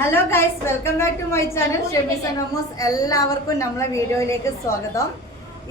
Hello guys welcome back to my channel Shemees and എല്ലാവർക്കും നമ്മളെ വീഡിയോയിലേക്ക് സ്വാഗതം.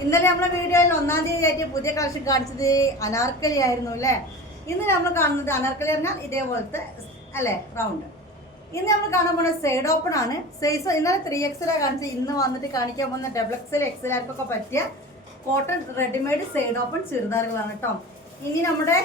ഇന്നലെ നമ്മളെ വീഡിയോയിൽ ഒന്നാം തീയതി ആയിട്ട് പുതിയ കളക്ഷൻ കാണിച്ചത് അനാർക്കലി ആയിരുന്നു അല്ലേ? ഇന്ന് നമ്മൾ കാണുന്നത് അനാർക്കലി പറഞ്ഞാൽ ഇതേപോലത്തെ അല്ലേ റൗണ്ട് ഇന്ന് നമ്മൾ കാണാൻ പോകുന്ന സൈഡ് ഓപ്പൺ ആണ്. സൈസ് ഇന്നലെ ത്രീ എക്സലാണ് കാണിച്ചത്. ഇന്ന് വന്നിട്ട് കാണിക്കാൻ പോകുന്ന ഡബിൾ എക്സൽ എക്സലാർക്കൊക്കെ പറ്റിയ കോട്ടൺ റെഡിമെയ്ഡ് സൈഡ് ഓപ്പൺ ചുരിദാറുകളാണ് കേട്ടോ. ഇനി നമ്മുടെ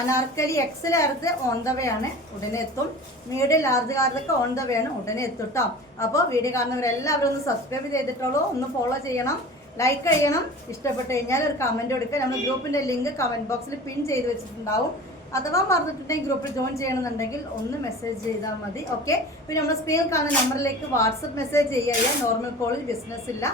അനാർക്കലി എക്സൽ ആർത്ത് ഓൺ ദ വേ ആണ് ഉടനെ എത്തും. മീഡിയം ലാർജ് കാർഡൊക്കെ ഓൺ ദ വേ ആണ് ഉടനെ എത്തും കേട്ടോ അപ്പോൾ വീഡിയോ കാണുന്നവരെല്ലാവരും ഒന്ന് സബ്സ്ക്രൈബ് ചെയ്തിട്ടുള്ളൂ ഒന്ന് ഫോളോ ചെയ്യണം ലൈക്ക് ചെയ്യണം. ഇഷ്ടപ്പെട്ട് കഴിഞ്ഞാൽ ഒരു കമന്റ് കൊടുക്കുക നമ്മുടെ ഗ്രൂപ്പിന്റെ ലിങ്ക് കമന്റ് ബോക്സിൽ പിൻ ചെയ്ത് വെച്ചിട്ടുണ്ടാവും. അഥവാ മറന്നിട്ടുണ്ടെങ്കിൽ ഗ്രൂപ്പിൽ ജോയിൻ ചെയ്യണമെന്നുണ്ടെങ്കിൽ ഒന്ന് മെസ്സേജ് ചെയ്താൽ മതി. ഓക്കെ പിന്നെ നമ്മൾ സ്ക്രീനിൽ കാണുന്ന നമ്പറിലേക്ക് വാട്സപ്പ് മെസ്സേജ് ചെയ്യുക. നോർമൽ കോളിൽ ബിസിനസ് ഇല്ല.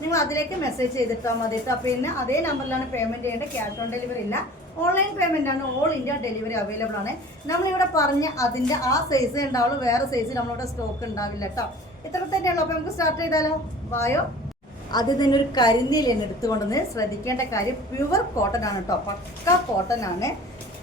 നിങ്ങൾ അതിലേക്ക് മെസ്സേജ് ചെയ്തിട്ടാൽ മതി. കേട്ടോ പിന്നെ അതേ നമ്പറിലാണ് പേയ്മെന്റ് ചെയ്യേണ്ടത്. ക്യാഷ് ഓൺ ഡെലിവറി ഇല്ല. ഓൺലൈൻ പേയ്മെന്റ് ആണ് ഓൾ ഇന്ത്യ ഡെലിവറി അവൈലബിൾ ആണ്. നമ്മളിവിടെ പറഞ്ഞ അതിന്റെ ആ സൈസ് ഉണ്ടാവുള്ളൂ. വേറെ സൈസ് നമ്മളിവിടെ സ്റ്റോക്ക് ഉണ്ടാവില്ല കേട്ടോ ഇത്ര തന്നെയുള്ളൂ അപ്പോൾ നമുക്ക് സ്റ്റാർട്ട് ചെയ്താലോ? വായോ. അത് തന്നെ ഒരു തന്നെ എടുത്തുകൊണ്ടെന്ന് ശ്രദ്ധിക്കേണ്ട കാര്യം പ്യുവർ കോട്ടൺ ആണ് കേട്ടോ പക്ക കോട്ടൺ ആണ്.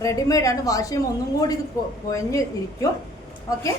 റെഡിമെയ്ഡ് ആണ്. വാഷ് ചെയ്യുമ്പോൾ ഒന്നും കൂടി ഇത് കൊ- കുഴഞ്ഞ് ഇരിക്കും. ഓക്കെ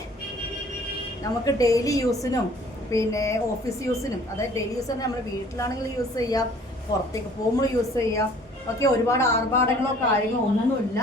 നമുക്ക് ഡെയിലി യൂസിനും പിന്നെ ഓഫീസ് യൂസിനും അതായത് ഡെയിലി യൂസ് നമ്മൾ വീട്ടിലാണെങ്കിൽ യൂസ് ചെയ്യാം. പുറത്തേക്ക് പോകുമ്പോൾ യൂസ് ചെയ്യാം. ഓക്കെ ഒരുപാട് ആർഭാടങ്ങളോ കാര്യങ്ങളോ ഒന്നുമില്ല.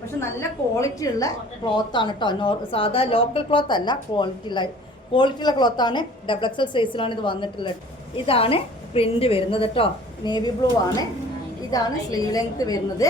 പക്ഷെ നല്ല ക്വാളിറ്റി ഉള്ള ക്ലോത്ത് ആണ് കേട്ടോ സാധാ ലോക്കൽ ക്ലോത്ത് അല്ല ക്വാളിറ്റി ഉള്ള ക്വാളിറ്റി ഉള്ള ക്ലോത്ത് ആണ്. ഡബിൾ എക്സൽ സൈസിലാണ് ഇത് വന്നിട്ടുള്ളത്. ഇതാണ് പ്രിന്റ് വരുന്നത് കേട്ടോ നേവി ബ്ലൂ ആണ്. ഇതാണ് സ്ലീവ് ലെങ്ത് വരുന്നത്.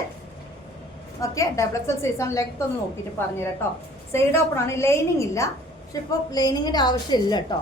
ഓക്കെ ഡബിൾ എക്സൽ സൈസാണ് ലെങ്ത് ഒന്ന് നോക്കിയിട്ട് പറഞ്ഞുതരാം കേട്ടോ സൈഡ് ഓപ്പൺ ആണ്. ലൈനിങ് ഇല്ല. പക്ഷെ ഇപ്പോൾ ലൈനിങ്ങിന്റെ ആവശ്യമില്ല കേട്ടോ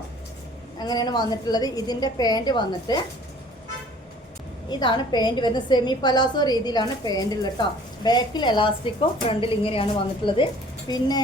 അങ്ങനെയാണ് വന്നിട്ടുള്ളത്. ഇതിന്റെ പാന്റ് വന്നിട്ട് ഇതാണ് പാന്റ് വരുന്നത്. സെമി പലാസോ രീതിയിലാണ് പാന്റ് ഉള്ളത് കേട്ടോ ബാക്കിൽ എലാസ്റ്റിക്കും ഫ്രണ്ടിൽ ഇങ്ങനെയാണ് വന്നിട്ടുള്ളത്. പിന്നെ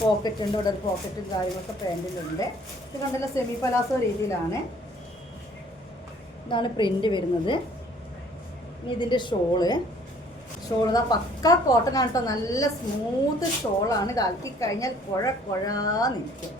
പോക്കറ്റ് ഉണ്ട്. ഇവിടെ ഒരു പോക്കറ്റും കാര്യങ്ങളൊക്കെ പാന്റിലുണ്ട് ഇത് കണ്ടല്ലോ സെമി പലാസോ രീതിയിലാണ്. ഇതാണ് പ്രിന്റ് വരുന്നത്. ഇനി ഇതിന്റെ ഷോൾ ഷോൾ ഇതാ പക്ക കോട്ടൺ ആണ് കേട്ടോ നല്ല സ്മൂത്ത് ഷോളാണ് ഇത് അലക്കി കഴിഞ്ഞാൽ കുഴ നിൽക്കും.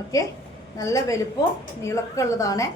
ഓക്കെ നല്ല വലുപ്പവും നീളമൊക്കെ ഉള്ളതാണ്.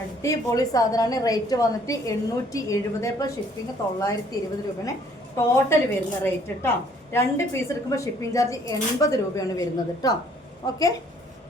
അടിപൊളി സാധനമാണ് റേറ്റ് വന്നിട്ട് എണ്ണൂറ്റി എഴുപത് പ്ലസ് ഷിപ്പിംഗ് തൊള്ളായിരത്തി ഇരുപത് രൂപയാണ്. ടോട്ടൽ വരുന്ന റേറ്റ് കേട്ടോ രണ്ട് പീസ് എടുക്കുമ്പോൾ ഷിപ്പിംഗ് ചാർജ് എൺപത് രൂപയാണ് വരുന്നത് കേട്ടോ ഓക്കെ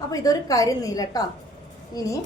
അപ്പോൾ ഇതൊരു കരി നീല കേട്ടോ ഇനി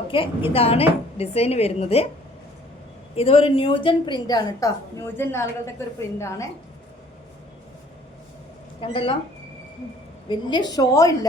ഓക്കെ ഇതാണ് ഡിസൈൻ വരുന്നത്. ഇതൊരു ന്യൂജൻ ആണ് കേട്ടോ ന്യൂജൻ ആളുകളുടെ ഒക്കെ ഒരു പ്രിന്റ് ആണ്. കണ്ടല്ലോ? വലിയ ഷോ ഇല്ല.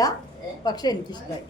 പക്ഷെ എനിക്കിഷ്ടമായി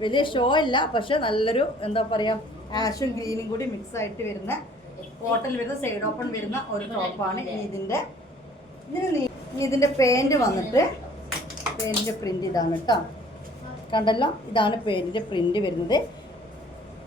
വലിയ ഷോ ഇല്ല പക്ഷെ നല്ലൊരു എന്താ പറയുക ആഷും ഗ്രീനും കൂടി മിക്സ് ആയിട്ട് വരുന്ന കോട്ടൺ വരുന്ന സൈഡ് ഓപ്പൺ വരുന്ന ഒരു ടോപ്പാണ് ഇതിന്റെ ഇതിന് ഇതിന്റെ പാന്റ് വന്നിട്ട് പാന്റിന്റെ പ്രിന്റ് ഇതാണ് കേട്ടോ. കണ്ടല്ലോ? ഇതാണ് പേരിന്റെ പ്രിന്റ് വരുന്നത്.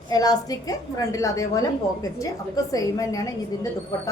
എലാസ്റ്റിക് ഫ്രണ്ടിൽ അതേപോലെ പോക്കറ്റ് ഒക്കെ സെയിം തന്നെയാണ് ഇതിന്റെ ദുപ്പട്ട.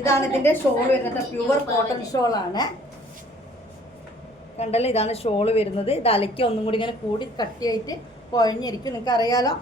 ഇതാണ് ഇതിന്റെ ഷോൾ വരുന്നത്. പ്യുവർ കോട്ടൺ ഷോൾ ആണ്. കണ്ടല്ലോ? ഇതാണ് ഷോൾ വരുന്നത്. ഇത് അലക്കി ഒന്നും കൂടി ഇങ്ങനെ കൂടി കട്ടിയായിട്ട് കുഴഞ്ഞിരിക്കും നിങ്ങൾക്ക് അറിയാലോ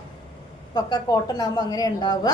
പക്ക കോട്ടൺ ആകുമ്പോൾ അങ്ങനെ ഉണ്ടാവുക.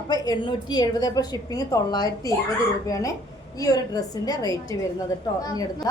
അപ്പോൾ എണ്ണൂറ്റി എഴുപത് ഇപ്പോൾ ഷിപ്പിംഗ് തൊള്ളായിരത്തി ഇരുപത് രൂപയാണ് ഈ ഒരു ഡ്രസ്സിന്റെ റേറ്റ് വരുന്നത് കേട്ടോ ഇനി എടുത്ത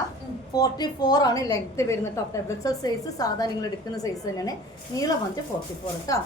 ഫോർട്ടി ഫോർ ആണ് ലെങ്ത് വരുന്നത് കേട്ടോ ഡബിൾ സൈസ് സാധാരണ നിങ്ങൾ എടുക്കുന്ന സൈസ് തന്നെയാണ്. നീളം വന്നിട്ട് ഫോർട്ടി ഫോർ കേട്ടോ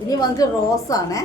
ഇനി വന്നിട്ട് റോസ് ആണ്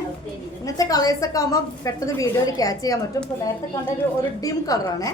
ഇങ്ങനത്തെ കളേഴ്സ് ഒക്കെ ആകുമ്പോൾ പെട്ടെന്ന് വീഡിയോയിൽ ക്യാച്ച് ചെയ്യാൻ പറ്റും. ഇപ്പോൾ നേരത്തെ കണ്ട ഒരു ഒരു ഡിം കളറാണ്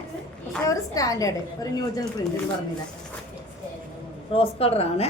പക്ഷേ ഒരു സ്റ്റാൻഡേർഡ് ഒരു ന്യൂജൻ പ്രിന്റ് എന്ന് പറഞ്ഞില്ല. റോസ് കളറാണ്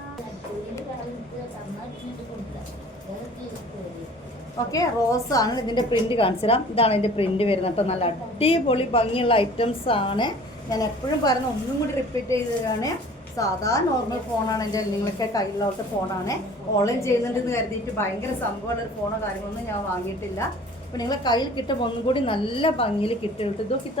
ഓക്കെ റോസ് ആണ് ഇതിന്റെ പ്രിന്റ് കാണിച്ചു തരാം ഇതാണ് ഇതിന്റെ പ്രിന്റ് വരുന്നത് കേട്ടോ. നല്ല അടിപൊളി ഭംഗിയുള്ള ഐറ്റംസ് ആണ്. ഞാൻ എപ്പോഴും പറയുന്ന ഒന്നും കൂടി റിപ്പീറ്റ് ചെയ്തതാണ് സാധാ നോർമൽ ഫോണാണ് എന്റെ നിങ്ങളൊക്കെ കയ്യിലുള്ള ഫോണാണ് ഓൺലൈൻ ചെയ്യുന്നുണ്ടെന്ന് കരുതിയിട്ട് ഭയങ്കര സംഭവമുള്ള ഒരു ഫോണോ കാര്യങ്ങളൊന്നും ഞാൻ വാങ്ങിയിട്ടില്ല. അപ്പോൾ നിങ്ങളെ കയ്യിൽ കിട്ടുമ്പോൾ ഒന്നും കൂടി നല്ല ഭംഗിയിൽ കിട്ടും ഇത് കിത്ത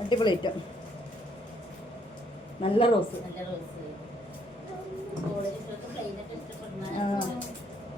അടിപൊളി ഐറ്റം നല്ല റോസ്.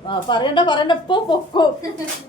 ആ. പറയണ്ട പറയണ്ട. ഇപ്പൊ പൊക്കോ.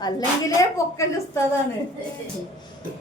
അല്ലെങ്കിലേ പൊക്കന്റെ ഉസ്താദാണ്.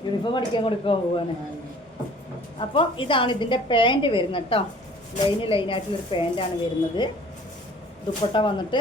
യൂണിഫോം അടിക്കാൻ കൊടുക്കാൻ പോവാണ്. അപ്പോൾ ഇതാണ് ഇതിന്റെ പാന്റ് വരുന്നത് കേട്ടോ. ലൈന് ലൈനായിട്ടുള്ളൊരു പാന്റാണ് വരുന്നത്. ദുപ്പട്ട വന്നിട്ട്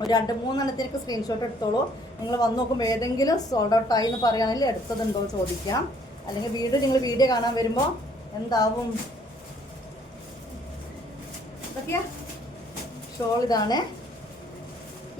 ഒരു രണ്ട് മൂന്നെണ്ണത്തിനൊക്കെ സ്ക്രീൻഷോട്ട് എടുത്തോളൂ. നിങ്ങൾ വന്ന് നോക്കുമ്പോൾ ഏതെങ്കിലും സോൾഡ് ഔട്ട് ആയി എന്ന് പറയുകയാണെങ്കിൽ എടുത്തതുണ്ടോ എന്ന് ചോദിക്കാം. അല്ലെങ്കിൽ വീഡിയോ നിങ്ങൾ വീഡിയോ കാണാൻ വരുമ്പോൾ എന്താവും? ഇതൊക്കെയാ. ഷോൾ ഇതാണ്.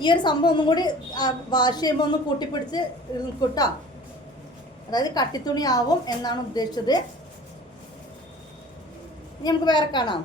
ഈ ഒരു സംഭവം ഒന്നും കൂടി വാഷ് ചെയ്യുമ്പോൾ ഒന്ന് കൂട്ടിപ്പിടിച്ച് കിട്ടാം. അതായത് കട്ടിത്തുണി ആവും എന്നാണ് ഉദ്ദേശിച്ചത്. ഇനി നമുക്ക് വേറെ കാണാം.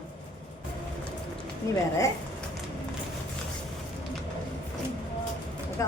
ഇനി വേറെ.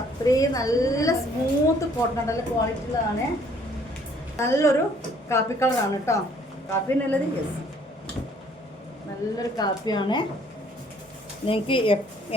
അത്രയും നല്ല സ്മൂത്ത് കോട്ടൺ നല്ല ക്വാളിറ്റി ഉള്ളതാണ്. നല്ലൊരു കാപ്പി കളറാണ് കേട്ടോ. കാപ്പി എന്നുള്ളത് യെസ് നല്ലൊരു കാപ്പിയാണ്. നിങ്ങൾക്ക്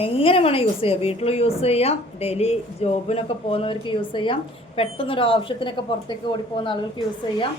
എങ്ങനെ വേണം യൂസ് ചെയ്യാം. വീട്ടിൽ യൂസ് ചെയ്യാം. ഡെയിലി ജോബിനൊക്കെ പോകുന്നവർക്ക് യൂസ് ചെയ്യാം. പെട്ടെന്നൊരു ആവശ്യത്തിനൊക്കെ പുറത്തേക്ക് ഓടി പോകുന്ന ആളുകൾക്ക് യൂസ് ചെയ്യാം.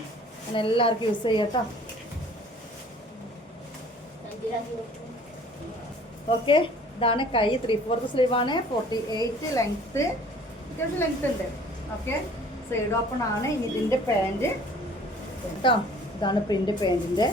അങ്ങനെ എല്ലാവർക്കും യൂസ് ചെയ്യാം കേട്ടോ. ഓക്കെ ഇതാണ് കൈ. ത്രീ ഫോർത്ത് സ്ലീവാണ് ഫോർട്ടി എയ്റ്റ് ലെങ്ത്ത് അത്യാവശ്യം ലെങ്ത് ഉണ്ട്. ഓക്കെ സൈഡ് ഓപ്പൺ ആണ്. ഇതിന്റെ പാന്റ് കേട്ടോ ഇതാണ് പ്രിന്റ് പാന്റിന്റെ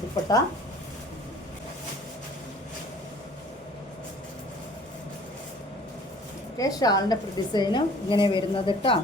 ദുപ്പട്ട. ഓക്കെ ഷാളിന്റെ ഡിസൈനും ഇങ്ങനെ വരുന്നത് കേട്ടോ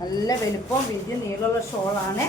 നല്ല വലുപ്പം വീതി നീളമുള്ള ഷോളാണ്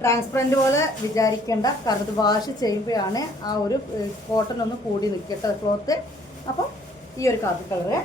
ട്രാൻസ്പെറന്റ് പോലെ വിചാരിക്കേണ്ട കാരണം അത് വാഷ് ചെയ്യുമ്പോഴാണ് ആ ഒരു കോട്ടൺ ഒന്ന് കൂടി നിൽക്കട്ടെ ക്ലോത്ത് അപ്പോൾ ഈ ഒരു കാപ്പി കളറ്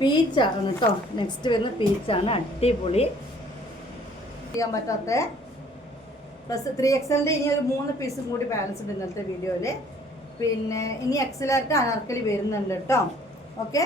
പീച്ചാണ് കേട്ടോ നെക്സ്റ്റ് വരുന്ന പീച്ചാണ് അടിപൊളി. ചെയ്യാൻ പറ്റാത്ത. പ്ലസ് ത്രീ എക്സലിന്റെ ഇനി ഒരു മൂന്ന് പീസും കൂടി ബാലൻസ് ഉണ്ട് ഇന്നത്തെ വീഡിയോയിൽ പിന്നെ ഇനി എക്സലായിട്ട് അനാർക്കലി വരുന്നുണ്ട് കേട്ടോ ഓക്കെ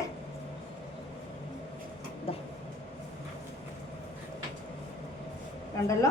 കണ്ടല്ലോ?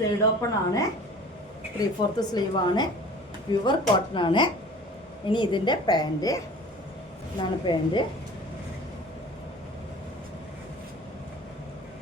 സൈഡ് ഓപ്പൺ ആണ്. ത്രീ ഫോർത്ത് സ്ലീവ് ആണ്. പ്യുവർ കോട്ടൺ ആണ്. ഇനി ഇതിന്റെ പാന്റ് ഇതാണ് പാന്റ്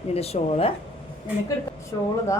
ഇതിന്റെ ഷോൾ നിനക്ക് ഷോൾ ഇതാ.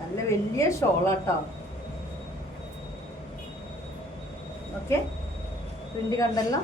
നല്ല വലിയ ഷോളാട്ടോ ഓക്കെ പ്രിന്റ് കണ്ടല്ലോ?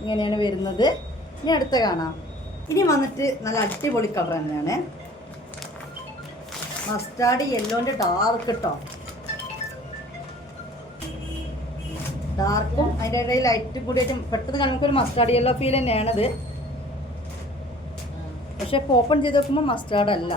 ഇങ്ങനെയാണ് വരുന്നത്. ഇനി അടുത്ത കാണാം. ഇനി വന്നിട്ട് നല്ല അടിപൊളി കളർ തന്നെയാണ്. മസ്റ്റാർഡ് യെല്ലോന്റെ ഡാർക്ക് കേട്ടോ ഡാർക്കും അതിന്റെ ഇടയിൽ ലൈറ്റ് കൂടി ആയിട്ട് പെട്ടെന്ന് കാണുമ്പോൾ ഒരു മസ്റ്റാർഡ് യെല്ലോ ഫീൽ തന്നെയാണത്. പക്ഷെ ഓപ്പൺ ചെയ്ത് നോക്കുമ്പോൾ മസ്റ്റാർഡ് അല്ല.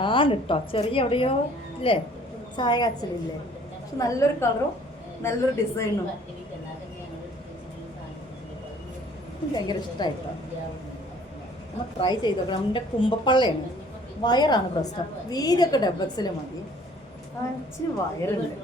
ആണ് കേട്ടോ ചെറിയ എവിടെയോ ഇല്ലേ? ചായ കാച്ചലില്ലേ? പക്ഷെ നല്ലൊരു കളറും നല്ലൊരു ഡിസൈനും എനിക്ക് ഭയങ്കര ഇഷ്ടമായിട്ടോ നമ്മൾ ട്രൈ ചെയ്ത് നോക്കണം. നമ്മുടെ കുമ്പപ്പള്ളയാണ്. വയറാണ് പ്രശ്നം. വീതൊക്കെ ഡബക്സിൽ മതി. ഇച്ചിരി വയറുണ്ട്.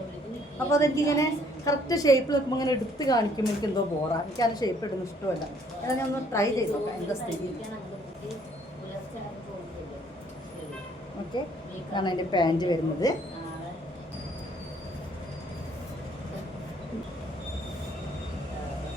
അപ്പോൾ അതെനിക്കിങ്ങനെ കറക്റ്റ് ഷേപ്പ് നിൽക്കുമ്പോൾ ഇങ്ങനെ എടുത്ത് കാണിക്കുമ്പോൾ എനിക്ക് എന്തോ ബോറാണ് എനിക്ക് ആ ഷേപ്പ് ഇടുന്ന ഇഷ്ടമല്ല. എന്നാൽ ഞാൻ ഒന്ന് ട്രൈ ചെയ്ത് നോക്കാം. എന്താ സ്ഥിതി? ഓക്കെ ഇതാണ് അതിന്റെ പാന്റ് വരുന്നത്.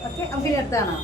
ഓക്കെ നമുക്ക് അടുത്താണോ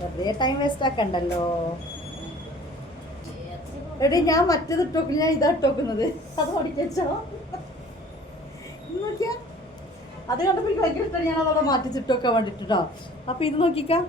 വെറുതെ ടൈം വേസ്റ്റ് ആക്കണ്ടല്ലോ. എടി ഞാൻ മറ്റേത് ഇട്ടോക്കില്ല ഞാൻ ഇതാ ഇട്ടോക്കുന്നത് അത് ഓടിക്കോ നോക്കിയാ. അത് കണ്ടപ്പോൾ എനിക്ക് ഭയങ്കര ഞാൻ അതവിടെ മാറ്റിച്ചിട്ടൊക്കെ വേണ്ടിട്ടോ അപ്പൊ ഇത് നോക്കിക്കാം.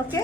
ഓക്കെ.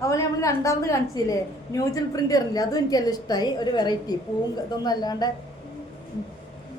അതുപോലെ നമ്മൾ രണ്ടാമത് കാണിച്ചില്ലേ? ന്യൂജൽ പ്രിന്റ് ഇറങ്ങില്ല അതും എനിക്ക് നല്ല ഇഷ്ടമായി ഒരു വെറൈറ്റി പൂവും ഇതൊന്നും അല്ലാണ്ട്.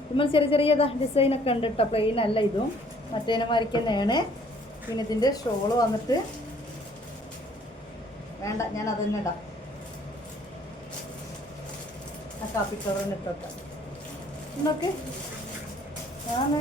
നമ്മൾ ചെറിയ ചെറിയ ഡിസൈൻ ഒക്കെ ഉണ്ട് കേട്ടോ പ്ലെയിൻ അല്ല ഇതും. മറ്റേനെ തന്നെയാണ്. പിന്നെ ഇതിന്റെ ഷോൾ വന്നിട്ട് വേണ്ട ഞാൻ അത് തന്നെ ഇടാം. ആ കാപ്പി കളറിന് ഇട്ടോട്ടെ എന്നൊക്കെ ഞാൻ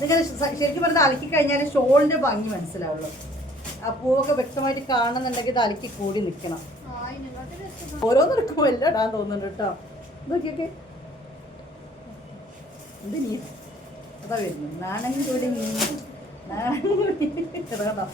നിങ്ങൾ ശരിക്കും പറഞ്ഞാൽ അലക്കി കഴിഞ്ഞാൽ ഷോളിന്റെ ഭംഗി മനസ്സിലാവുള്ളൂ. ആ പൂവൊക്കെ വ്യക്തമായിട്ട് കാണുന്നുണ്ടെങ്കിൽ ഇത് അലക്കി കൂടി നിൽക്കണം. ഓരോന്നെടുക്കുമ്പോൾ എല്ലാം ഇടാൻ തോന്നുന്നുണ്ട് കേട്ടോ. നോക്കിയൊക്കെ. എന്ത് നീ അതാ വരുന്നു. നാണം കുടുങ്ങി നാണം കേട്ടോ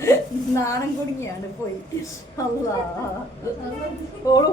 നാണം കുടുങ്ങിയാണ്. പോയി. അല്ല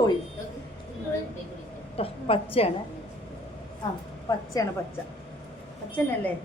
പോയി. പച്ചയാണ്. ആ പച്ചയാണ് പച്ച. പച്ചനല്ലേ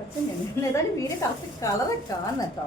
പച്ചനല്ലേ ഏതായാലും വീട് കറക്റ്റ് കളറെ കാണുന്ന കേട്ടോ.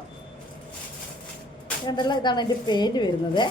ഇതാണ് എന്റെ പേര് വരുന്നത്.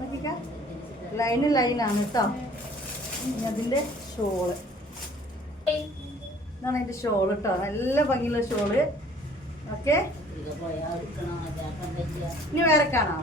നോക്കിക്ക. ലൈന് ലൈനാണ് കേട്ടോ. അതിന്റെ ഷോൾ. ഇതാണ് അതിന്റെ ഷോൾ കേട്ടോ നല്ല ഭംഗിയുള്ള ഷോൾ ഓക്കെ ഇനി വേറെ കാണാം.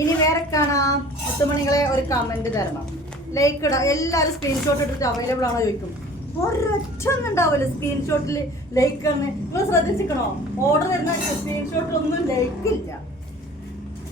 ഇനി വേറെ കാണാം. മുത്തുമണികളെ ഒരു കമന്റ് തരണം. ലൈക്ക് ഇടാം. എല്ലാവരും സ്ക്രീൻഷോട്ട് എടുത്തിട്ട് അവൈലബിൾ ആണോ ചോദിക്കും. ഒരൊറ്റ ഉണ്ടാവില്ല സ്ക്രീൻഷോട്ടിൽ ലൈക്ക് ആണ്. നിങ്ങൾ ശ്രദ്ധിച്ചിക്കണോ ഓർഡർ തരുന്ന സ്ക്രീൻഷോട്ടിലൊന്നും ലൈക്ക് ഇല്ല.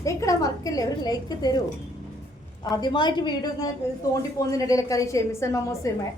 ലൈക്ക് ഇടാൻ മറക്കല്ലേ? ഒരു ലൈക്ക് തരൂ. ആദ്യമായിട്ട് വീഡിയോ ഇങ്ങനെ തോണ്ടി പോകുന്നതിനിടയിലൊക്കെ ഈ ഷെമിസൺ മൊമോസിമേ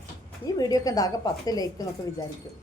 ഈ വീഡിയോ ഒക്കെ എന്താകെ പത്ത് ലൈക്ക് എന്നൊക്കെ വിചാരിക്കും.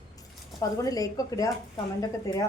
അപ്പോൾ അതുകൊണ്ട് ലൈക്കൊക്കെ ഇടുക കമന്റൊക്കെ തരിക.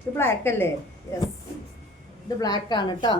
ഇത് ബ്ലാക്ക് അല്ലേ? യെസ് ഇത് ബ്ലാക്ക് ആണ് കേട്ടോ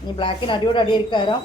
ഇനി ബ്ലാക്കിന് അടിയോട് അടിയായിരിക്കാരോ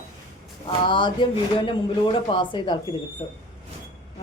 ആദ്യം വീഡിയോന്റെ മുമ്പിലൂടെ പാസ് ചെയ്ത ആൾക്ക് ഇത് കിട്ടും.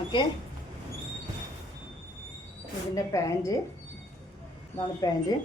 ഓക്കെ ഇതിന്റെ പാന്റ് ഇതാണ് പാന്റ്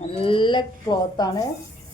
നല്ല ക്ലോത്താണ്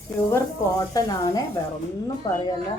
പ്യുവർ കോട്ടൺ ആണ്. വേറെ ഒന്നും പറയല്ല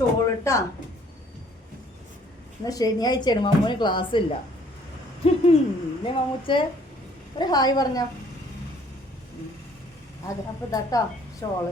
ചോളിട്ടാ എന്നാൽ ശനിയാഴ്ചയാണ്. മമ്മൂന് ക്ലാസ് ഇല്ല. ഇല്ലേ മമ്മൂച്ചേ? ഒരു ഹായ് പറഞ്ഞ. അത് അപ്പൊ ഇതാട്ടോ ഷോൾ.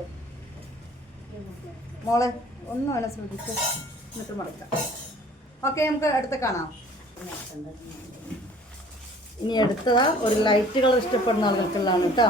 മോളെ ഒന്നും വേണം ശ്രദ്ധിച്ച് എന്നിട്ട് മറക്കാം. ഓക്കെ നമുക്ക് അടുത്ത കാണാം. ഇനി അടുത്തതാ ഒരു ലൈറ്റ് കളർ ഇഷ്ടപ്പെടുന്ന ആളുകൾക്കുള്ളതാണ് കേട്ടോ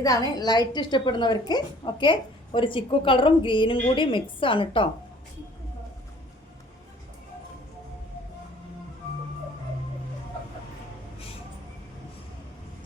ഇതാണ് ലൈറ്റ് ഇഷ്ടപ്പെടുന്നവർക്ക് ഓക്കെ ഒരു ചിക്കു കളറും ഗ്രീനും കൂടി മിക്സ് ആണ് കേട്ടോ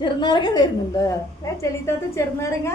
ചെറുനാരങ്ങ തരുന്നുണ്ട്. ഏ ചെളിത്താത്ത ചെറുനാരങ്ങ.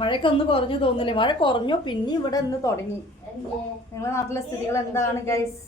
മഴയൊക്കെ ഒന്ന് കുറഞ്ഞു തോന്നില്ലേ മഴ കുറഞ്ഞു പിന്നെ ഇവിടെ ഇന്ന് തുടങ്ങി. നിങ്ങളുടെ നാട്ടിലെ സ്ഥിതികൾ എന്താണ് ഗൈസ്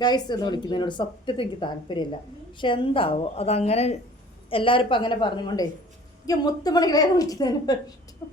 ഗൈസ് എന്ന് വിളിക്കുന്നതിനോട് സത്യത്തിൽ എനിക്ക് താല്പര്യമില്ല. പക്ഷെ എന്താവോ അതങ്ങനെ എല്ലാവരും ഇപ്പം അങ്ങനെ പറഞ്ഞുകൊണ്ടേ എനിക്ക് മുത്തുമണികളെ വിളിക്കുന്നതിന് ഇഷ്ടം.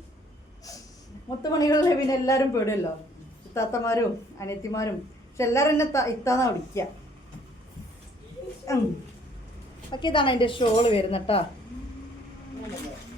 മുത്തുമണികളിലെ പിന്നെ എല്ലാവരും പെടുമല്ലോ താത്തമാരും അനിയത്തിമാരും പക്ഷെ എല്ലാവരും എന്നെ ഇത്താന്നാ വിളിക്കുക. ഓക്കെ ഇതാണ് അതിന്റെ ഷോൾ വരുന്നട്ടാ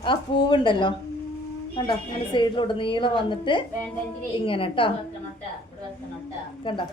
ആ പൂവുണ്ടല്ലോ. കണ്ടോ? അങ്ങനെ സൈഡിലോട്ട് നീളം വന്നിട്ട് ഇങ്ങനെ കേട്ടോ കണ്ടോ?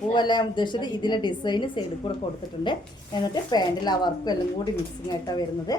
പൂവല്ല ഞാൻ ഉദ്ദേശിച്ചത് ഇതിലെ ഡിസൈൻ സൈഡിൽ കൂടെ കൊടുത്തിട്ടുണ്ട്. എന്നിട്ട് പാന്റിൽ ആ വർക്കും എല്ലാം കൂടി മിക്സിങ് ആയിട്ടാണ് വരുന്നത്.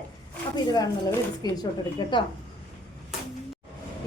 അപ്പോൾ ഇത് വേണമെന്നുള്ളവർ സ്ക്രീൻഷോട്ട് എടുക്കുക കേട്ടോ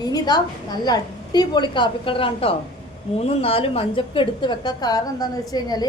ഇനിതാ നല്ല അടിപൊളി കാപ്പി കളറാണ് കേട്ടോ മൂന്നും നാലും അഞ്ചൊക്കെ എടുത്ത് വെക്കാൻ കാരണം എന്താണെന്ന് വെച്ച് കഴിഞ്ഞാൽ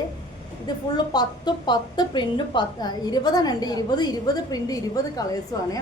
ഇത് ഫുള്ള് പത്ത് പത്ത് പ്രിന്റും പത്ത് ഇരുപതെണ്ണം ഉണ്ട് ഇരുപത് ഇരുപത് പ്രിന്റ് ഇരുപത് കളേഴ്സും ആണ്.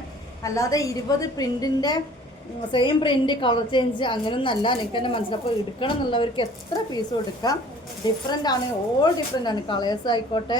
അല്ലാതെ ഇരുപത് പ്രിന്റിന്റെ സെയിം പ്രിന്റ് കളർ ചേഞ്ച് അങ്ങനെയൊന്നും അല്ല. എനിക്ക് തന്നെ മനസ്സിലപ്പോൾ അപ്പോൾ എടുക്കണം എന്നുള്ളവർക്ക് എത്ര പീസും എടുക്കാം? ഡിഫറെന്റ് ആണ്. ഓൾ ഡിഫറെന്റ് ആണ്. കളേഴ്സ് ആയിക്കോട്ടെ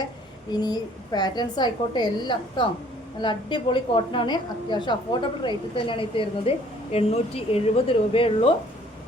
ഇനി പാറ്റേൺസ് ആയിക്കോട്ടെ എല്ലാം കേട്ടോ നല്ല അടിപൊളി കോട്ടൺ ആണ്. അത്യാവശ്യം അഫോർഡബിൾ റേറ്റിൽ തന്നെയാണ് ഈ തരുന്നത്. എണ്ണൂറ്റി എഴുപത് രൂപയേ ഉള്ളൂ.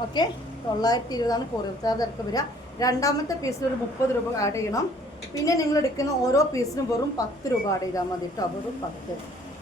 ഓക്കെ തൊള്ളായിരത്തി ഇരുപതാണ് കൊറിയർ ചാർജ് ഒക്കെ വരിക. രണ്ടാമത്തെ പീസിൽ ഒരു മുപ്പത് രൂപ ആഡ് ചെയ്യണം. പിന്നെ നിങ്ങൾ എടുക്കുന്ന ഓരോ പീസിനും വെറും പത്ത് രൂപ ആഡ് ചെയ്താൽ മതി കേട്ടോ വെറും പത്ത്.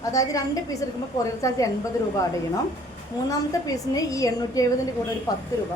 അതായത് രണ്ട് പീസ് എടുക്കുമ്പോൾ കൊറിയർ ചാർജ് എൺപത് രൂപ ആഡ് ചെയ്യണം. മൂന്നാമത്തെ പീസിന് ഈ എണ്ണൂറ്റി എഴുപതിന്റെ കൂടെ ഒരു പത്ത് രൂപ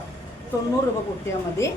തൊണ്ണൂറ് രൂപ കൂട്ടിയാൽ മതി.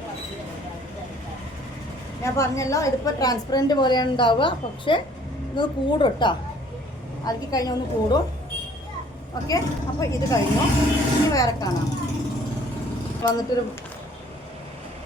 ഞാൻ പറഞ്ഞല്ലോ ഇതിപ്പോൾ ട്രാൻസ്പെറന്റ് പോലെയാണ് ഉണ്ടാവുക പക്ഷേ ഇത് കൂടും കേട്ടോ അതിൽ കഴിഞ്ഞാൽ ഒന്ന് കൂടും. ഓക്കെ അപ്പോൾ ഇത് കഴിഞ്ഞു. ഇനി വേറെ കാണാം. വന്നിട്ടൊരു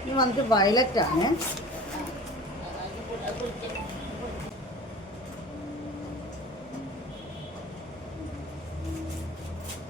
ഇനി വന്നിട്ട് വയലറ്റ്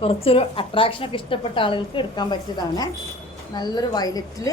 കുറച്ചൊരു അട്രാക്ഷനൊക്കെ ഇഷ്ടപ്പെട്ട ആളുകൾക്ക് എടുക്കാൻ പറ്റിയതാണ്. നല്ലൊരു വയലറ്റിൽ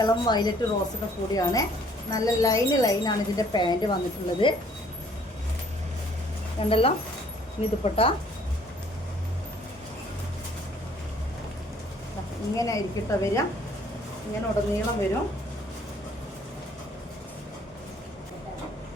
ഇളം വയലറ്റ് റോസൊക്കെ കൂടിയാണ്. നല്ല ലൈൻ ലൈനാണ് ഇതിന്റെ പാന്റ് വന്നിട്ടുള്ളത്. കണ്ടല്ലോ? ഇനി ദുപ്പട്ട ഇങ്ങനെ ആയിരിക്കട്ടെ വരാം ഇങ്ങനെ ഉടനീളം വരും.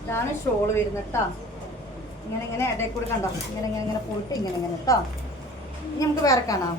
ഇതാണ് ഷോൾ വരുന്നത് കേട്ടോ ഇങ്ങനെ ഇങ്ങനെ ഇടയിൽ കൂടി കണ്ടോ? ഇങ്ങനെ ഇങ്ങനെ ഇങ്ങനെ പോയിട്ട് ഇങ്ങനെ ഇങ്ങനെ കേട്ടോ നമുക്ക് വേറെ കാണാം.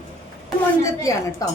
മഞ്ചത്തിയാണ് കേട്ടോ.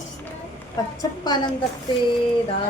പച്ചപ്പനന്തത്തേതാ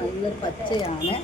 നല്ലൊരു പച്ചയാണ്.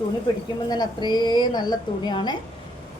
തുണി പിടിക്കുമ്പോൾ തന്നെ അത്രേ നല്ല തുണിയാണ്.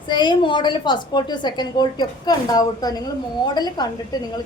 Same model first quality second quality ഒക്കെ ഉണ്ടാവും കേട്ടോ. നിങ്ങൾ മോഡൽ കണ്ടിട്ട് നിങ്ങൾ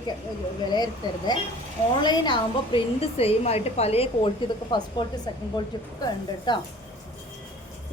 വിലയിരുത്തരുത്. ഓൺലൈൻ ആകുമ്പോൾ പ്രിന്റ് സെയിം ആയിട്ട് പല ക്വാളിറ്റി ഇതൊക്കെ ഫസ്റ്റ് ക്വാളിറ്റി സെക്കൻഡ് ക്വാളിറ്റി ഒക്കെ ഉണ്ട് കേട്ടോ.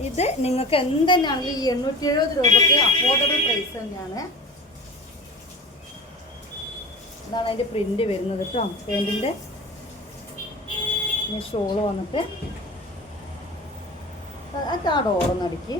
ഇത് നിങ്ങൾക്ക് എന്തെന്നാണെങ്കിൽ ഈ എണ്ണൂറ്റി എഴുപത് രൂപയ്ക്ക് അഫോർഡബിൾ പ്രൈസ് തന്നെയാണ്. ഇതാണ് അതിന്റെ പ്രിന്റ് വരുന്നത് കേട്ടോ. പാന്റിന്റെ ഷോൾ വന്നിട്ട്. ആ കാട് ഓർന്നടിക്ക്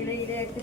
ഇട ഇടയായിട്ട്.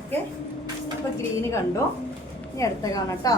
ഓക്കെ. അപ്പോൾ ഗ്രീന് കണ്ടോ? ഇനി അടുത്ത കാണാം കേട്ടോ.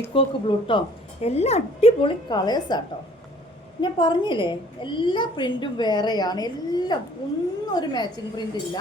ഇക്കോക്ക് ബ്ലൂ കേട്ടോ എല്ലാം അടിപൊളി കളേഴ്സാട്ടോ ഞാൻ പറഞ്ഞില്ലേ എല്ലാ പ്രിന്റും വേറെയാണ്. എല്ലാം ഒന്നും ഒരു മാച്ചിങ് പ്രിന്റ് ഇല്ല.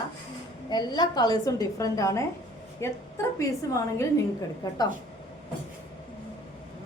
എല്ലാ കളേഴ്സും ഡിഫറെന്റ് ആണ്. എത്ര പീസ് വേണമെങ്കിലും നിങ്ങൾക്ക് എടുക്കാം കേട്ടോ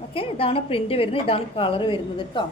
ഓക്കെ ഇതാണ് പ്രിന്റ് വരുന്നത്. ഇതാണ് കളർ വരുന്നത് കേട്ടോ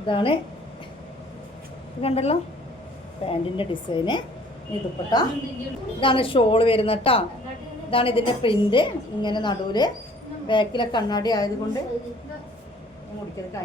ഇതാണ് കണ്ടല്ലോ? പാന്റിന്റെ ഡിസൈന് ദുപ്പട്ട ഇതാണ് ഷോൾ വരുന്നത് കേട്ടോ ഇതാണ് ഇതിന്റെ പ്രിന്റ് ഇങ്ങനെ നടുവിൽ ബാക്കിലെ കണ്ണാടി ആയതുകൊണ്ട് മുടിക്കത്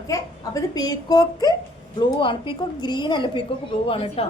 ഓക്കെ അപ്പോൾ ഇത് പീക്കോക്ക് ബ്ലൂ ആണ്. പീക്കോക്ക് ഗ്രീൻ അല്ല. പീക്കോക്ക് ബ്ലൂ ആണ് കേട്ടോ.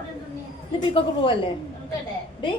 ഇത് പീക്കോക്ക് ബ്ലൂ അല്ലേ? ഡേ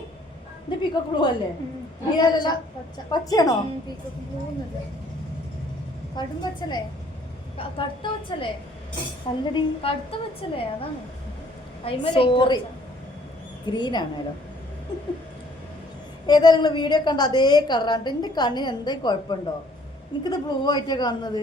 ഇത് പീക്കോക്ക് ബ്ലൂ അല്ലേ? ഗ്രീൻ അല്ലല്ല. പച്ചയാണോ? കടും പച്ചലേ ക- കടുത്ത പച്ചലേ അല്ലടി. കടുത്ത പച്ചലേ അതാണ്. സോറി ഗ്രീൻ ആണല്ലോ ഏതായാലും നിങ്ങൾ വീഡിയോ കണ്ട അതേ കളറാണ് എന്റെ കണ്ണിന് എന്തെങ്കിലും കുഴപ്പമുണ്ടോ? എനിക്കിത് ബ്ലൂ ആയിട്ടാ കാണുന്നത്.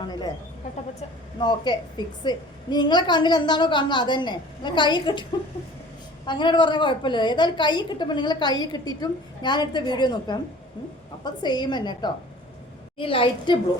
ആണല്ലേ? നോക്കെ ഫിക്സ് നിങ്ങളെ കണ്ണിൽ എന്താണോ കാണുന്നത് അതന്നെ. നിങ്ങളെ കൈ കിട്ടും. അങ്ങനെ പറഞ്ഞ കുഴപ്പമില്ല. ഏതായാലും കൈ കിട്ടുമ്പോൾ നിങ്ങളെ കൈ കിട്ടിയിട്ടും ഞാനെടുത്ത വീഡിയോ നോക്കാം. അപ്പം സെയിം തന്നെ കേട്ടോ ഈ ലൈറ്റ് ബ്ലൂ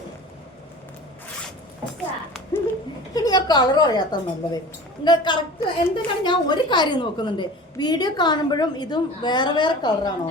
ഞാൻ കളർ അറിയാത്ത നല്ലത്. നിങ്ങൾ കറക്റ്റ് എന്താണ് ഞാൻ ഒരു കാര്യം നോക്കുന്നുണ്ട്? വീഡിയോ കാണുമ്പോഴും ഇതും വേറെ വേറെ കളറാണോ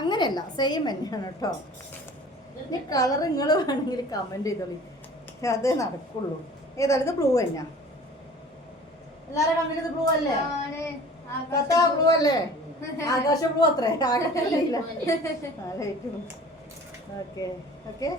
അങ്ങനെയല്ല സെയിം തന്നെയാണ് കേട്ടോ. ഇനി കളർ നിങ്ങൾ വേണമെങ്കിൽ കമന്റ് ചെയ്തോളി അതേ നടക്കുള്ളൂ. ഏതായാലും ഇത് ബ്ലൂ തന്നെയാ. എല്ലാവരും ഇത് ബ്ലൂ അല്ലേ? കത്ത ബ്ലൂ അല്ലേ? ആകാശ ബ്ലൂ അത്രേ. ആകാശമില്ല ഓക്കെ ഓക്കെ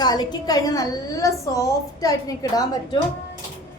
കലക്കി കഴിഞ്ഞ നല്ല സോഫ്റ്റ് ആയിട്ട് എനിക്ക് ഇടാൻ പറ്റും.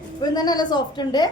ഇപ്പം തന്നെ നല്ല സോഫ്റ്റ് ഉണ്ട്.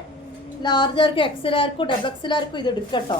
ലാർജാർക്കും എക്സലാർക്കും ഡബിൾ എക്സലാർക്കും ഇത് എടുക്കട്ടോ.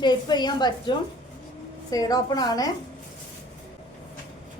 ഷേപ്പ് ചെയ്യാൻ പറ്റും. സൈഡ് ഓപ്പൺ ആണ്.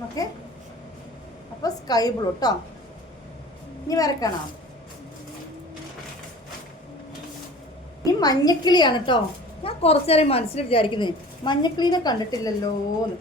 ഓക്കെ അപ്പോൾ സ്കൈ ബ്ലൂ കേട്ടോ ഇനി വരക്കണം? ഈ മഞ്ഞക്കിളിയാണ് കേട്ടോ ഞാൻ കുറച്ചേരം മനസ്സിൽ വിചാരിക്കുന്നത് മഞ്ഞക്കിളീനെ കണ്ടിട്ടില്ലല്ലോ എന്ന്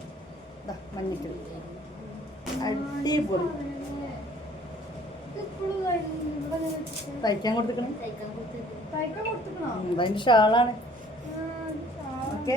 ദാ, മഞ്ഞക്കിളി. അടിപൊളി. തയ്ക്കാൻ കൊടുത്തിക്കണേ അതിന്റെ ഷാളാണ്. ഓക്കെ.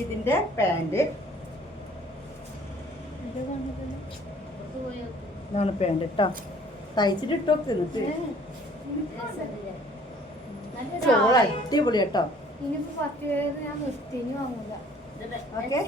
ഇതിന്റെ പാന്റ് ഇതാണ് പാന്റ് കേട്ടോ തയ്ച്ചിട്ട് ഇട്ടോ തിന്നിട്ട് ചോള അടിപൊളി കേട്ടോ ഇനിയിപ്പോ പത്ത് പേര് ഞാൻ നിർത്തി ഇനി വാങ്ങൂല. ഓക്കെ?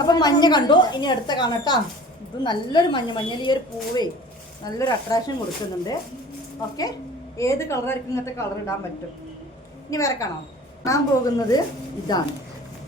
അപ്പൊ മഞ്ഞ കണ്ടു? ഇനി അടുത്ത കാണട്ടാ ഇത് നല്ലൊരു മഞ്ഞ മഞ്ഞയിൽ ഈ ഒരു പൂവേ. നല്ലൊരു അട്രാക്ഷൻ കൊടുക്കുന്നുണ്ട്. ഓക്കെ? ഏത് കളറായിരിക്കും ഇങ്ങനത്തെ കളർ ഇടാൻ പറ്റും? ഇനി വേറെ കാണാം. ഞാൻ പോകുന്നത് ഇതാണ്.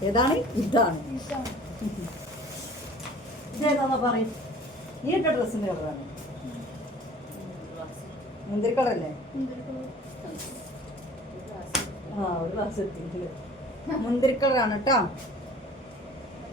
ഏതാണ്? ഇതാണ്. ഇതാണ്. ഇതേതാ പറയും ഈ ഇട്ട ഡ്രസ്സിന്റെ കളറാണ് മുന്തിരി കളറല്ലേ? ആ ഒരു ഗ്ലാസ് ആണ് മുന്തിരി കളറാണ് കേട്ടോ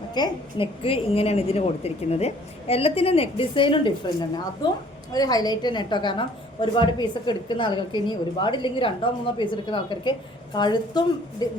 ഓക്കെ നെക്ക് ഇങ്ങനെയാണ് ഇതിന് കൊടുത്തിരിക്കുന്നത്. എല്ലാത്തിനും നെക്ക് ഡിസൈനും ഡിഫറെന്റ് ആണ്. അതും ഒരു ഹൈലൈറ്റ് തന്നെ കേട്ടോ കാരണം ഒരുപാട് പീസൊക്കെ എടുക്കുന്ന ആളുകൾക്ക് ഇനി ഒരുപാട് ഇല്ലെങ്കിൽ രണ്ടോ മൂന്നോ പീസ് എടുക്കുന്ന ആൾക്കാർക്ക് കഴുത്തും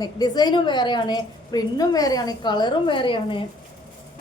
നെക്ക് ഡിസൈനും വേറെയാണ് പ്രിന്റും വേറെയാണ് കളറും വേറെയാണ്.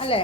അല്ലേ?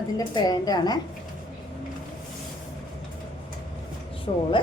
അതിന്റെ പാന്റാണ് ഷോൾ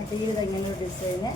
അടിയിൽ ഇതെങ്ങനെ ഒരു ഡിസൈന്.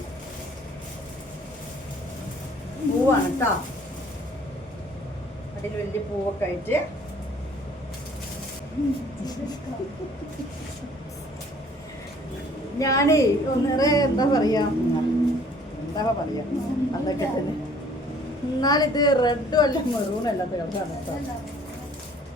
പൂവാണ് കേട്ടോ അതിൽ വലിയ പൂവൊക്കെ ആയിട്ട്. ഞാനേ ഒന്നേറെ എന്താ പറയാ? എന്താ പറയാ? അതൊക്കെ തന്നെ. എന്നാലിത് റെഡും അല്ല മെറൂൺ അല്ലാത്ത കളറാണ് കേട്ടോ.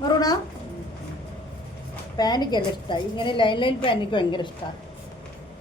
മെറൂണാ പാനിക്ക് എല്ലാം ഇഷ്ടമായി ഇങ്ങനെ ലൈൻ ലൈൻ പാനിക്ക് ഭയങ്കര ഇഷ്ടമാണ്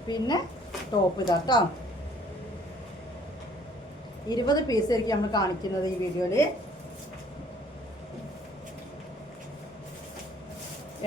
പിന്നെ ടോപ്പ് ഇതാ കേട്ടോ ഇരുപത് പീസ് ആയിരിക്കും നമ്മൾ കാണിക്കുന്നത് ഈ വീഡിയോയിൽ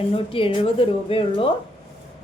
എണ്ണൂറ്റി എഴുപത് രൂപയുള്ളൂ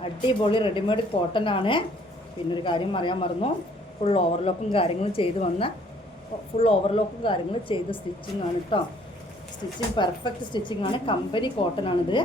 അടിപൊളി റെഡിമെയ്ഡ് കോട്ടൺ ആണ്. പിന്നെ ഒരു കാര്യം പറയാൻ മറന്നു. ഫുൾ ഓവർലോക്കും കാര്യങ്ങളും ചെയ്ത് വന്ന ഫുൾ ഓവർലോക്കും കാര്യങ്ങളും ചെയ്ത സ്റ്റിച്ചിങ് ആണ് കേട്ടോ സ്റ്റിച്ചിങ് പെർഫെക്റ്റ് സ്റ്റിച്ചിങ് ആണ്. കമ്പനി കോട്ടൺ ആണിത്.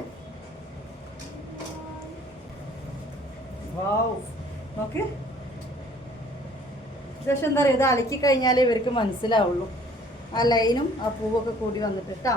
നോക്ക്. പക്ഷെ എന്താ പറയുക ഇത് അലക്കി കഴിഞ്ഞാലേ ഇവർക്ക് മനസ്സിലാവുള്ളൂ. ആ ലൈനും ആ പൂവൊക്കെ കൂടി വന്നിട്ട് കേട്ടാ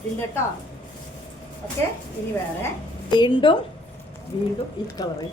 ഇതിന്റെ കേട്ടാ ഓക്കെ ഇനി വേറെ. വീണ്ടും വീണ്ടും ഈ കളറ്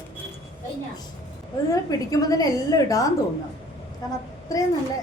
അതിങ്ങനെ പിടിക്കുമ്പോൾ തന്നെ എല്ലാം ഇടാൻ തോന്നാം. കാരണം അത്രയും നല്ല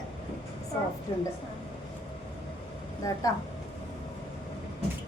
സോഫ്റ്റ് ഉണ്ട്. ഇതാട്ടാ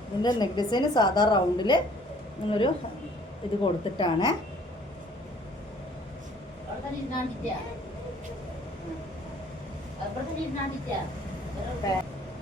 ഇതിന്റെ നെക്ക് ഡിസൈന് സാധാ റൗണ്ടിൽ ഇങ്ങനൊരു ഇത് കൊടുത്തിട്ടാണ്.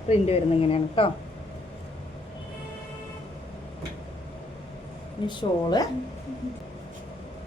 പ്രിന്റ് വരുന്ന ഇങ്ങനെയാണ് കേട്ടോ ഇനി ഷോൾ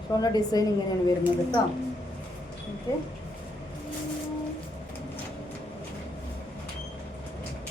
ഷോളിന്റെ ഡിസൈൻ ഇങ്ങനെയാണ് വരുന്നത് കേട്ടോ ഓക്കെ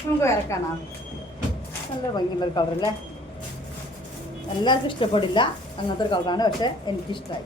നമുക്ക് വേറെ കാണാം. നല്ല ഭംഗിയുള്ളൊരു കളറല്ലേ എല്ലാവർക്കും ഇഷ്ടപ്പെടില്ല. അങ്ങനത്തെ ഒരു കളറാണ് പക്ഷെ എനിക്കിഷ്ടമായി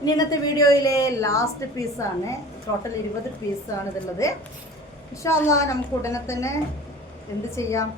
ഇനി ഇന്നത്തെ വീഡിയോയിലെ ലാസ്റ്റ് പീസാണ് ടോട്ടൽ ഇരുപത് പീസാണ് ഇതുള്ളത്. ഇൻഷാല്ല നമുക്ക് ഉടനെ തന്നെ എന്ത് ചെയ്യാം?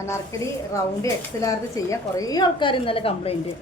അനാർക്കലി റൗണ്ട് എക്സലാർത് ചെയ്യുക കുറേ ആൾക്കാർ ഇന്നലെ കംപ്ലൈന്റ്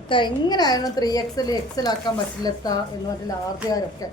ഇത്ത എങ്ങനെയായിരുന്നു ത്രീ എക്സൽ എക്സൽ ആക്കാൻ പറ്റില്ല എന്ന് പറഞ്ഞ ലാർജുകാരൊക്കെ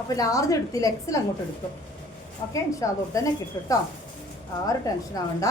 അപ്പോൾ ലാർജ് എടുത്തില്ല എക്സൽ അങ്ങോട്ട് എടുക്കും. ഓക്കെ ഇൻഷാല്ല ഉടനെ കിട്ടും കേട്ടോ. ആരും ടെൻഷൻ ആവണ്ട.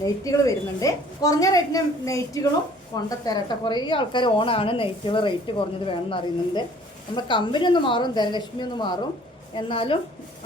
നെയ്റ്റുകൾ വരുന്നുണ്ട്. കുറഞ്ഞ റേറ്റിന് നെയ്റ്റുകളും കൊണ്ടുത്തരട്ടെ കുറേ ആൾക്കാർ ഓണാണ് നെയ്റ്റുകൾ റേറ്റ് കുറഞ്ഞത് വേണമെന്ന് അറിയുന്നുണ്ട്. നമ്മുടെ കമ്പനി ഒന്ന് മാറും ധനലക്ഷ്മി ഒന്ന് മാറും. എന്നാലും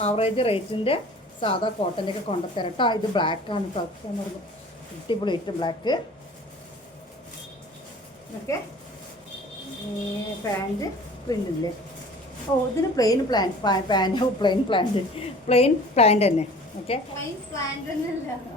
ആവറേജ് റേറ്റിന്റെ സാധാ കോട്ടന്റെ ഒക്കെ കൊണ്ടുത്തരട്ടോ ഇത് ബ്ലാക്കാണ് എന്ന് പറഞ്ഞു അടിപൊളി ബ്ലാക്ക് ഓക്കെ പാന്റ് പ്രിന്റില്ലേ ഓ ഇതിന് plain plan pant plain plant plain plant തന്നെ. ഓക്കെ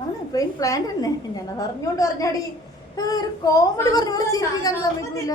ആണ് പ്ലെയിൻ പ്ലാന്റ് തന്നെ. ഞാനത് അറിഞ്ഞുകൊണ്ട് പറഞ്ഞാടി. ഒരു കോമഡി പറഞ്ഞു ചിരിപ്പിക്കാൻ സമ്മതിക്കില്ല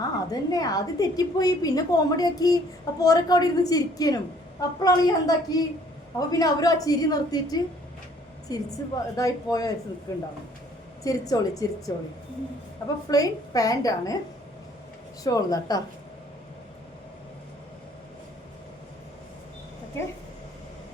ആ അതന്നെ. അത് തെറ്റിപ്പോയി. പിന്നെ കോമഡി ആക്കി. അപ്പൊ ഓരൊക്കെ അവിടെ ഇരുന്ന് ചിരിക്കാനും. അപ്പോഴാണ് ഞാൻ എന്താക്കി? അപ്പൊ പിന്നെ അവരും ആ ചിരി നിർത്തിയിട്ട് ചിരിച്ച് ഇതായി പോയ നിൽക്കുന്നുണ്ടാവും ചിരിച്ചോളി ചിരിച്ചോളി. അപ്പൊ പ്ലെയിൻ ആണ്. ഷോൾ കേട്ടോ. ഓക്കെ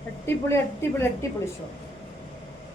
അടിപൊളി അടിപൊളി അടിപൊളി ഷോൾ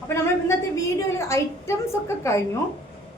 അപ്പോൾ നമ്മൾ ഇന്നത്തെ വീഡിയോയിൽ ഐറ്റംസ് ഒക്കെ കഴിഞ്ഞു.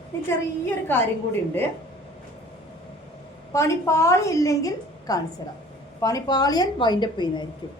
ഇനി ചെറിയൊരു കാര്യം കൂടി ഉണ്ട്. പണിപ്പാളി ഇല്ലെങ്കിൽ കാണിച്ചുതരാം പണിപ്പാളിയാൻ വൈൻഡപ്പ് ചെയ്യുന്നതായിരിക്കും.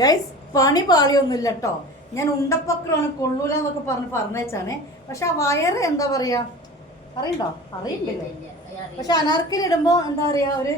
ഗൈസ് പണി പാളിയൊന്നുമില്ല കേട്ടോ ഞാൻ ഉണ്ടപ്പക്രമാണ് കൊള്ളൂല എന്നൊക്കെ പറഞ്ഞ് പറഞ്ഞേച്ചാണ് പക്ഷെ ആ വയറ് എന്താ പറയാ? അറിയണ്ടോ? അറിയില്ലേ. പക്ഷെ അനാർക്കിൽ ഇടുമ്പോൾ എന്താ പറയാ ഒരു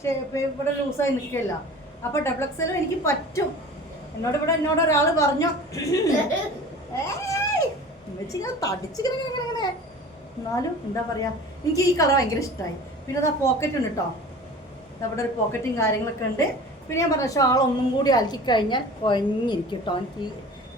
ഷേപ്പ് ഇവിടെ ലൂസായി നിൽക്കില്ല. അപ്പൊ ഡബ്ലക്സലും എനിക്ക് പറ്റും. എന്നോട് ഇവിടെ എന്നോട് ഒരാൾ പറഞ്ഞു? തടിച്ചിങ്ങനെ. എന്നാലും എന്താ പറയാ എനിക്ക് ഈ കളർ ഭയങ്കര ഇഷ്ടമായി പിന്നെ അതാ പോക്കറ്റ് ഉണ്ട് കേട്ടോ അവിടെ ഒരു പോക്കറ്റും കാര്യങ്ങളൊക്കെ ഉണ്ട്. പിന്നെ ഞാൻ പറഞ്ഞ ഷാൾ ഒന്നും കൂടി അലക്കി കഴിഞ്ഞാൽ കുഴഞ്ഞിരിക്കും കേട്ടോ എനിക്ക്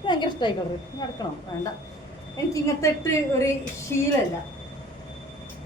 ഭയങ്കര ഇഷ്ടമായി കളർ ഞാൻ വേണ്ട. എനിക്ക് ഇങ്ങനത്തെ ഇട്ട് ഒരു ശീലമല്ല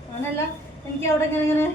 അങ്ങനല്ല. എനിക്ക് അവിടെ ഇങ്ങനെ ഇങ്ങനെ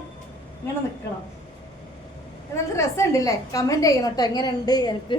ഇങ്ങനെ നിൽക്കണം നല്ല രസമുണ്ടല്ലേ? കമന്റ് ചെയ്യണം കേട്ടോ എങ്ങനെയുണ്ട്? എനിക്ക്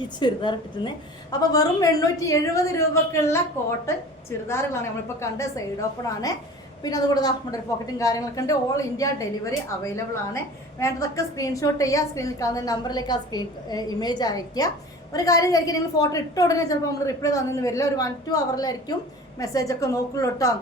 ഈ ചുരിദാർ ഇട്ടിരുന്നത് അപ്പോൾ വെറും എണ്ണൂറ്റി എഴുപത് രൂപക്കുള്ള കോട്ടൺ ചുരിദാറുകളാണ് നമ്മളിപ്പോൾ കണ്ട സൈഡ് ഓപ്പൺ ആണ്. പിന്നെ അതുകൂടെ നമ്മുടെ പോക്കറ്റും കാര്യങ്ങളൊക്കെ ഉണ്ട്. ഓൾ ഇന്ത്യ ഡെലിവറി അവൈലബിൾ ആണ്. വേണ്ടതൊക്കെ സ്ക്രീൻഷോട്ട് ചെയ്യുക. സ്ക്രീനിൽ കാണുന്ന നമ്പറിലേക്ക് ആ സ്ക്രീൻ ഇമേജ് അയയ്ക്കുക. ഒരു കാര്യം കഴിക്കുക നിങ്ങൾ ഫോട്ടോ ഇട്ട ഉടനെ ചിലപ്പോൾ നമ്മൾ റിപ്ലൈ തന്നെന്ന് വരില്ല. ഒരു വൺ ടു അവറിലായിരിക്കും മെസ്സേജ് ഒക്കെ നോക്കുള്ളൂ കേട്ടോ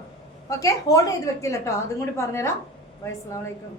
ഓക്കെ ഹോൾഡ് ചെയ്ത് വെക്കില്ല കേട്ടോ അതും കൂടി പറഞ്ഞുതരാം. വലൈക്കും